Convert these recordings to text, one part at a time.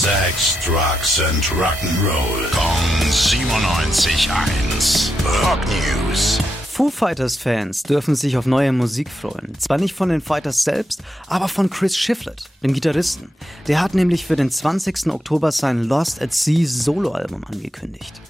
Sex, Drugs and Rock'n'Roll. Kong 97.1. Rock News. Foo Fighters-Fans dürfen sich auf neue Musik freuen. Zwar nicht von den Fighters selbst, aber von Chris Shiflett, dem Gitarristen. Der hat nämlich für den 20. Oktober sein Lost at Sea Soloalbum angekündigt.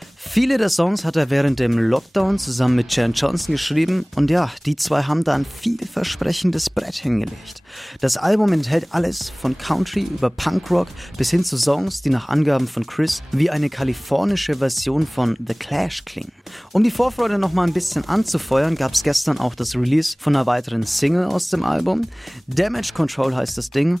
Viele der Songs hat er während dem Lockdown zusammen mit Jan Johnson geschrieben und ja, die zwei haben da ein vielversprechendes Brett hingelegt. Das Album enthält alles von Country über Punkrock bis hin zu Songs, die nach Angaben von Chris wie eine kalifornische Version von The Clash klingen. Um die Vorfreude noch mal ein bisschen anzufeuern, gab es gestern auch das Release von einer weiteren Single aus dem Album. Damage Control heißt das Ding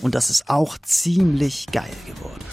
und das ist auch ziemlich geil geworden.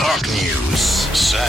Rock News.